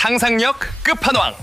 상상력 끝판왕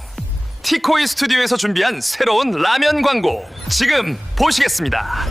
티코이 스튜디오에서 준비한 새로운 라면 광고 지금 보시겠습니다.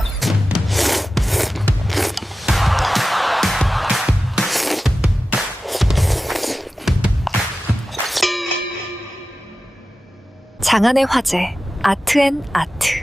장안의 화제 아트앤 아트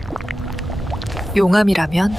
용암이라면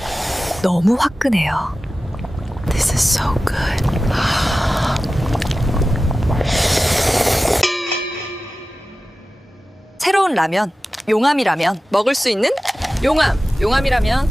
너무 화끈해요. This is so good. 새로운 라면 용암이 라면. 먹을 수 있는 용암. 용암이 라면.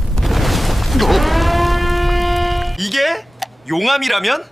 이게 용암이라면?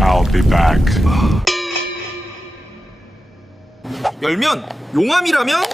I'll be back. 열면 용암이라면?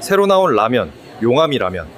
새로 나온 라면 용암이라면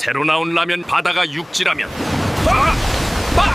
새로 나온 라면 바다가 육지라면 바! 바!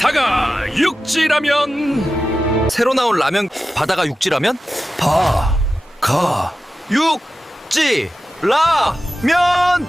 다가 육지라면 새로 나온 라면 바다가 육지라면 바! 가! 육지! 라면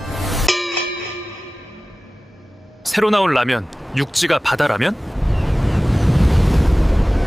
새로 나온 라면 육지가 바다라면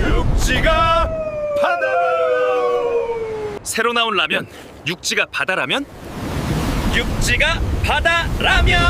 육지가 바다 새로 나온 라면 육지가 바다라면 육지가 바다라면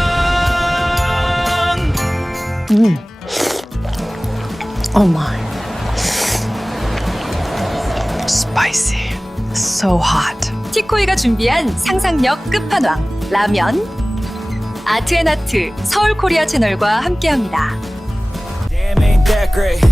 Oh my. Spicy. So hot. 티코이가 준비한 상상력 끝판왕 라면 아트앤아트 서울 코리아 채널과 함께합니다. Damn, ain't that great.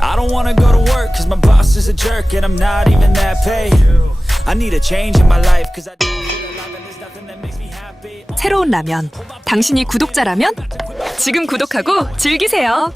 I don't wanna go to work cause my boss is a jerk and I'm not even that paid. I need a change in my life cause I 새로운 라면. 당신이 구독자라면 지금 구독하고 즐기세요.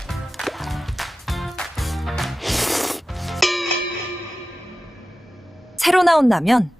새로 나온 라면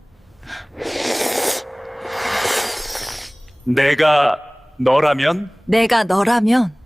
내가 너라면 내가 너라면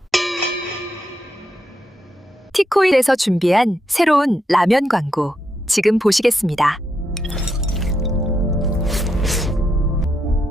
티코이에서 준비한 새로운 라면 광고 지금 보시겠습니다.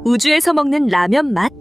우주에서 먹는 라면 맛.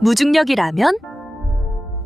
무중력이 라면.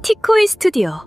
티코이 스튜디오.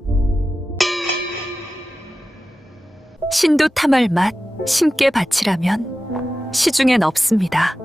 신도 탐할 맛 신께 바치라면. 시중엔 없습니다.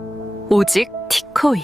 오직 티코이.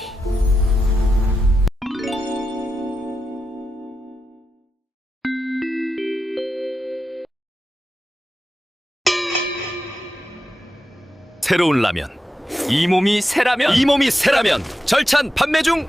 새로운 라면 이 몸이 새라면? 이 몸이 새라면. 절찬 판매 중.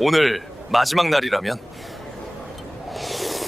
오늘 마지막 날이라면?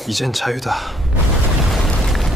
이젠 자유다.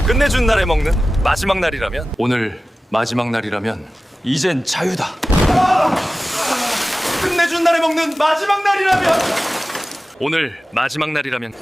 끝내준 날에 먹는 마지막 날이라면? 오늘 마지막 날이라면? 이젠 자유다 끝내준 날에 먹는 마지막 날이라면! 오늘 마지막 날이라면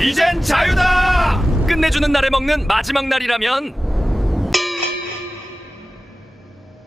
이젠 자유다! 끝내주는 날에 먹는 마지막 날이라면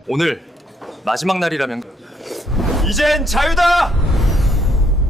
오늘 마지막 날이라면 이젠 자유다!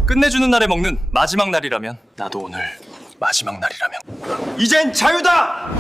끝내주는 날에 먹는 마지막 날이라면 나도 오늘 마지막 날이라면 이젠 자유다!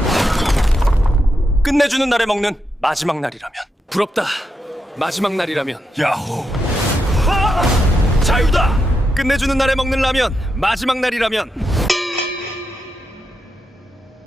끝내주는 날에 먹는 마지막 날이라면 부럽다 마지막 날이라면. 야호. 자유다! 끝내주는 날에 먹는 라면 마지막 날이라면.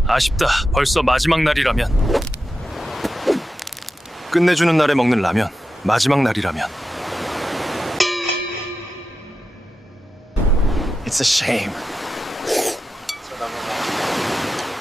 아쉽다. 벌써 마지막 날이라면. 끝내주는 날에 먹는 라면 마지막 날이라면. It's a shame.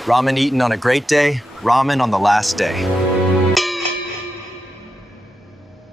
Ramen eaten on a great day, ramen on the last day.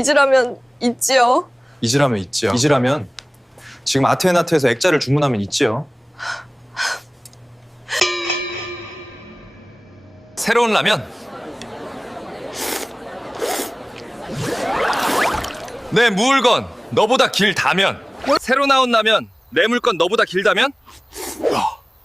잊으라면 있지요. 잊으라면 있지요. 잊으라면? 지금 아트앤아트에서 액자를 주문하면 있지요. 새로운 라면. 내 물건 너보다 길다면. 새로 나온 라면 내 물건 너보다 길다면?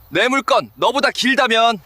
내 물건 너보다 길다면.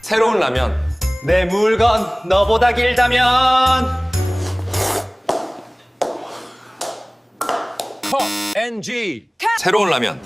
새로운 라면. 내 물건 너보다 길다면 NG 새로운 라면.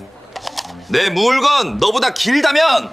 내 물건 너보다 길다면.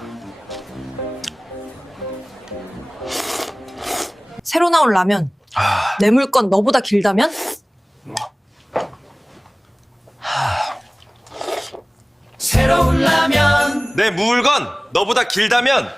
새로 나온 라면. 내 물건 너보다 길다면? 새로운 라면. 내 물건 너보다 길다면.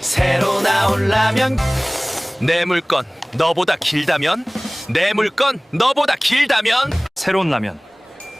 새로 나온 라면 내 물건 너보다 길다면? 내 물건 너보다 길다면? 새로운 라면.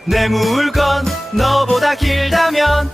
내 물건 너보다 길다면?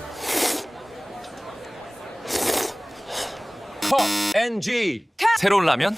NG 새로운 라면?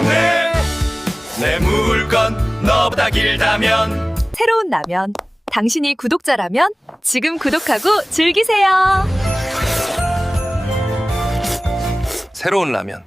내, 내 물건 너보다 길다면? 새로운 라면. 당신이 구독자라면 지금 구독하고 즐기세요. 새로운 라면.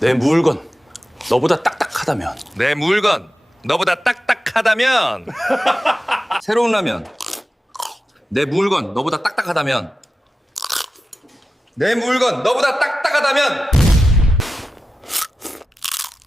내 물건 너보다 딱딱하다면. 내 물건 너보다 딱딱하다면. 새로운 라면. 내 물건 너보다 딱딱하다면. 내 물건 너보다 딱딱하다면.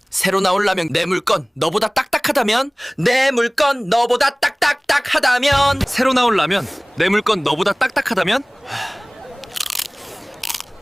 새로 나온 라면 내 물건 너보다 딱딱하다면. 내 물건 너보다 딱딱딱하다면. 새로 나온 라면 내 물건 너보다 딱딱하다면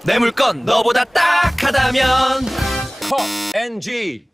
내 물건 너보다 딱하다면. NG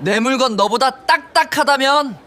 내 물건 너보다 딱딱하다면.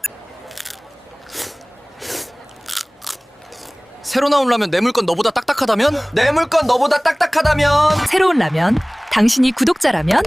새로 나온 라면 내 물건 너보다 딱딱하다면. 내 물건 너보다 딱딱하다면. 새로운 라면. 당신이 구독자라면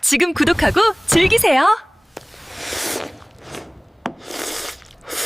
지금 구독하고 즐기세요.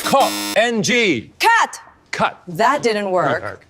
컷 NG Cat! 컷 That didn't work.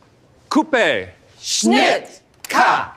쿠페 Schnit! 컷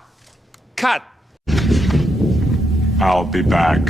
컷. I'll be back.